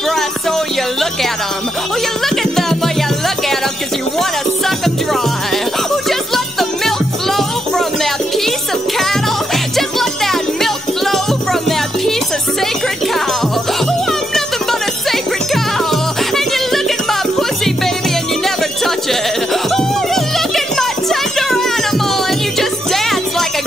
breasts. Oh, you look at them. Oh, you look at them. Oh, you look at them because you want to suck them dry. Oh, just let the milk flow from that piece of cattle. Just let that milk flow from that piece of sacred cow. Oh, I'm nothing but a sacred cow. And you look at my pussy, baby, and you never touch it. Oh, you look at my tender animal and you just dance like a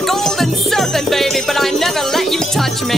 golden serpent, baby, but I never let you touch me.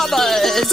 Robbers.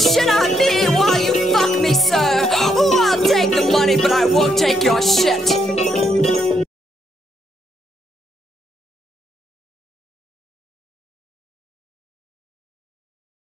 Should I be while you fuck me, sir? Oh, I'll take the money, but I won't take your shit.